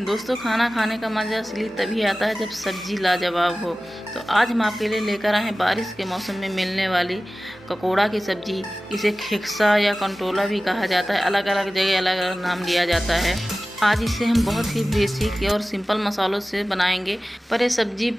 दोस्तों, खाना खाने का मज़ा असली तभी आता है जब सब्ज़ी लाजवाब हो। तो आज हम आपके लिए लेकर आए हैं बारिश के मौसम में मिलने वाली ककोड़ा की सब्ज़ी। इसे खिक्सा या कंटोला भी कहा जाता है। अलग अलग जगह अलग अलग नाम लिया जाता है। आज इसे हम बहुत ही बेसिक और सिंपल मसालों से बनाएँगे, पर ये सब्ज़ी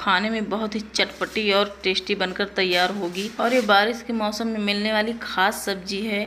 खाने में बहुत ही चटपटी और टेस्टी बनकर तैयार होगी। और ये बारिश के मौसम में मिलने वाली खास सब्ज़ी है।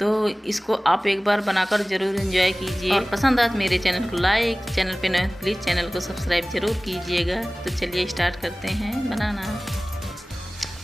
तो इसको आप एक बार बनाकर ज़रूर एंजॉय कीजिए। और पसंद आए तो मेरे चैनल को लाइक चैनल पे नए प्लीज़ चैनल को सब्सक्राइब ज़रूर कीजिएगा। तो चलिए स्टार्ट करते हैं बनाना।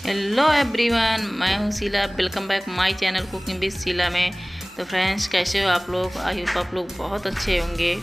हेलो एवरीवन मैं हूँ Sheela. Welcome back my channel cooking with Sheela में। तो फ्रेंड्स कैसे हो आप लोग? आई होप आप लोग बहुत अच्छे होंगे।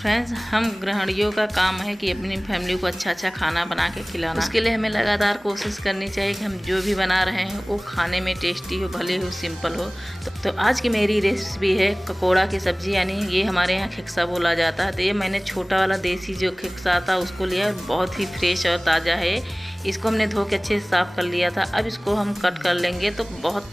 फ्रेंड्स हम ग्रहणियों का काम है कि अपनी फैमिली को अच्छा अच्छा खाना बना के खिलाना। उसके लिए हमें लगातार कोशिश करनी चाहिए कि हम जो भी बना रहे हैं वो खाने में टेस्टी हो भले हो सिंपल हो। तो, तो आज की मेरी रेसिपी है ककोड़ा की सब्ज़ी यानी ये हमारे यहाँ खिक्सा बोला जाता है। तो ये मैंने छोटा वाला देसी जो खिक्सा था उसको लिया बहुत ही फ्रेश और ताज़ा है। इसको हमने धो के अच्छे से साफ़ कर लिया था। अब इसको हम कट कर लेंगे तो बहुत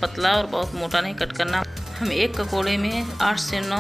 पतला और बहुत मोटा नहीं कट करना। हम एक ककोड़े में आठ से नौ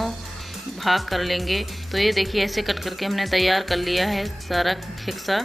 भाग कर लेंगे। तो ये देखिए, ऐसे कट करके हमने तैयार कर लिया है सारा खिक्सा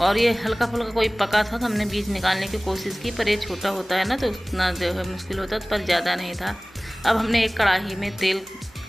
और ये हल्का फुल्का कोई पका था तो हमने बीज निकालने की कोशिश की, पर ये छोटा होता है ना तो उतना जो है मुश्किल होता पर ज़्यादा नहीं था। अब हमने एक कढ़ाई में तेल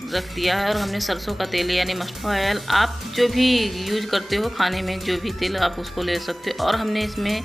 रख दिया है और हमने सरसों का तेल, यानी मस्टर्ड ऑयल, आप जो भी यूज़ करते हो खाने में, जो भी तेल आप उसको ले सकते हो। और हमने इसमें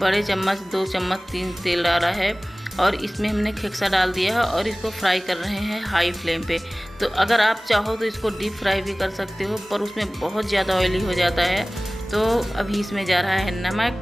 बड़े चम्मच, दो चम्मच, तीन तेल डाला है। और इसमें हमने खेक्सा डाल दिया है और इसको फ्राई कर रहे हैं हाई फ्लेम पे। तो अगर आप चाहो तो इसको डीप फ्राई भी कर सकते हो, पर उसमें बहुत ज़्यादा ऑयली हो जाता है। तो अभी इसमें जा रहा है नमक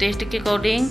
टेस्ट के अकॉर्डिंग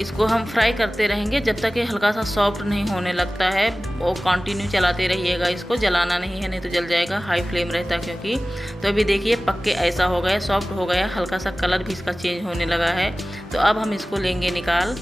इसको हम फ्राई करते रहेंगे जब तक ये हल्का सा सॉफ्ट नहीं होने लगता है। वो कंटिन्यू चलाते रहिएगा इसको, जलाना नहीं है, नहीं तो जल जाएगा हाई फ्लेम रहता क्योंकि। तो अभी देखिए, पक्के ऐसा हो गया सॉफ्ट हो गया, हल्का सा कलर भी इसका चेंज होने लगा है। तो अब हम इसको लेंगे निकाल।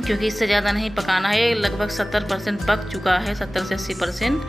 क्योंकि इससे ज़्यादा नहीं पकाना है। लगभग सत्तर परसेंट पक चुका है, सत्तर से अस्सी परसेंट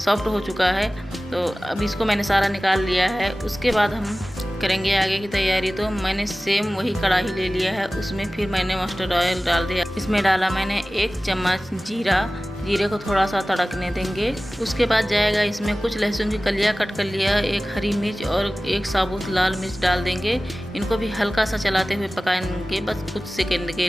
सॉफ्ट हो चुका है। तो अब इसको मैंने सारा निकाल लिया है। उसके बाद हम करेंगे आगे की तैयारी। तो मैंने सेम वही कढ़ाई ले लिया है। उसमें फिर मैंने मस्टर्ड ऑयल डाल दिया। इसमें डाला मैंने एक चम्मच जीरा। जीरे को थोड़ा सा तड़कने देंगे। उसके बाद जाएगा इसमें कुछ लहसुन की कलिया कट कर लिया। एक हरी मिर्च और एक साबुत लाल मिर्च डाल देंगे। इनको भी हल्का सा चलाते हुए पकाएँगे, बस कुछ सेकेंड के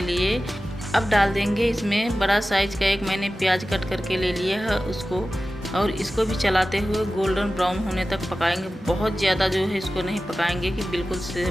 लिए। अब डाल देंगे इसमें, बड़ा साइज़ का एक मैंने प्याज कट करके ले लिया है उसको। और इसको भी चलाते हुए गोल्डन ब्राउन होने तक पकाएँगे। बहुत ज़्यादा जो है इसको नहीं पकाएँगे कि बिल्कुल से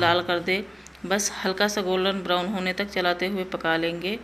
लाल कर दे। बस हल्का सा गोल्डन ब्राउन होने तक चलाते हुए पका लेंगे।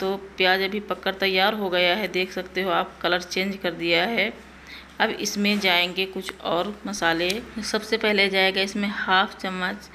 तो प्याज अभी पककर तैयार हो गया है, देख सकते हो आप कलर चेंज कर दिया है। अब इसमें जाएँगे कुछ और मसाले। सबसे पहले जाएगा इसमें हाफ़ चम्मच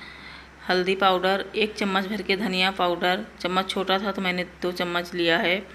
हल्दी पाउडर, एक चम्मच भर के धनिया पाउडर, चम्मच छोटा था तो मैंने दो चम्मच लिया है।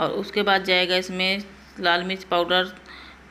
और उसके बाद जाएगा इसमें लाल मिर्च पाउडर,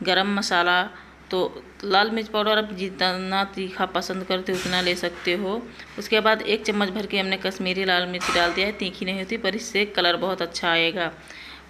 गरम मसाला। तो लाल मिर्च पाउडर आप जितना तीखा पसंद करते हो, उतना ले सकते हो। उसके बाद एक चम्मच भर के हमने कश्मीरी लाल मिर्च डाल दिया है। तीखी नहीं होती, पर इससे कलर बहुत अच्छा आएगा।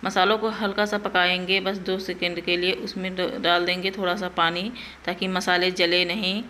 मसालों को हल्का सा पकाएँगे, बस दो सेकंड के लिए उसमें डाल देंगे थोड़ा सा पानी ताकि मसाले जले नहीं।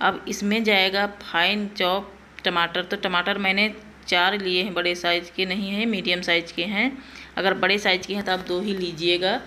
अब इसमें जाएगा फाइन चॉप टमाटर तो टमाटर मैंने चार लिए हैं, बड़े साइज़ के नहीं हैं मीडियम साइज़ के हैं। अगर बड़े साइज़ के हैं तो आप दो ही लीजिएगा।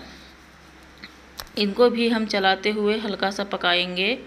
इनको भी हम चलाते हुए हल्का सा पकाएँगे।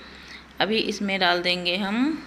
अभी इसमें डाल देंगे हम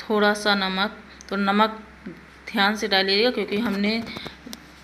थोड़ा सा नमक। तो नमक ध्यान से डालिएगा, क्योंकि हमने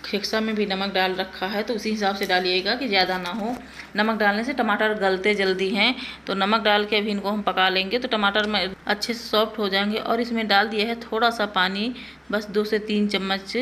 खेक्सा में भी नमक डाल रखा है तो उसी हिसाब से डालिएगा कि ज़्यादा ना हो। नमक डालने से टमाटर गलते जल्दी हैं तो नमक डाल के अभी इनको हम पका लेंगे तो टमाटर में अच्छे से सॉफ्ट हो जाएँगे और इसमें डाल दिया है थोड़ा सा पानी, बस दो से तीन चम्मच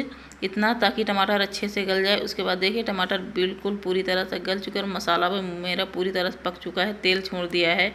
इतना, ताकि टमाटर अच्छे से गल जाए। उसके बाद देखिए, टमाटर बिल्कुल पूरी तरह से गल चुके और मसाला भी मेरा पूरी तरह से पक चुका है, तेल छोड़ दिया है।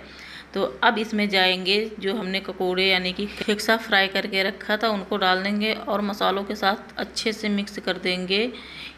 तो अब इसमें जाएँगे जो हमने ककोड़े यानी कि खेक्सा फ्राई करके रखा था, उनको डाल देंगे और मसालों के साथ अच्छे से मिक्स कर देंगे।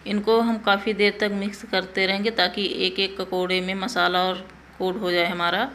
इनको हम काफ़ी देर तक मिक्स करते रहेंगे ताकि एक एक ककोड़े में मसाला और कोड हो जाए हमारा।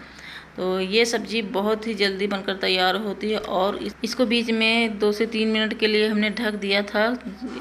तो ये सब्ज़ी बहुत ही जल्दी बनकर तैयार होती है और इसको बीच में दो से तीन मिनट के लिए हमने ढक दिया था,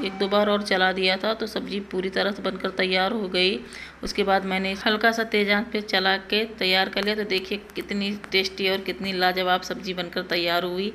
एक दो बार और चला दिया था तो सब्ज़ी पूरी तरह से बनकर तैयार हो गई। उसके बाद मैंने हल्का सा तेज आँच पे चला के तैयार कर लिया। तो देखिए कितनी टेस्टी और कितनी लाजवाब सब्ज़ी बनकर तैयार हुई।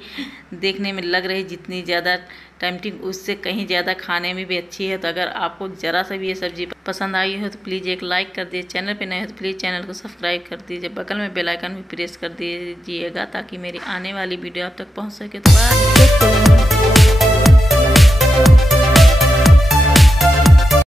देखने में लग रही जितनी ज़्यादा टाइमटिंग उससे कहीं ज़्यादा खाने में भी अच्छी है। तो अगर आपको ज़रा सा भी ये सब्ज़ी पसंद आई हो तो प्लीज़ एक लाइक कर दीजिए, चैनल पे नए हो तो प्लीज़ चैनल को सब्सक्राइब कर दीजिए, बगल में बेल आइकन भी प्रेस कर दीजिएगा ताकि मेरी आने वाली वीडियो आप तक पहुँच सके। तो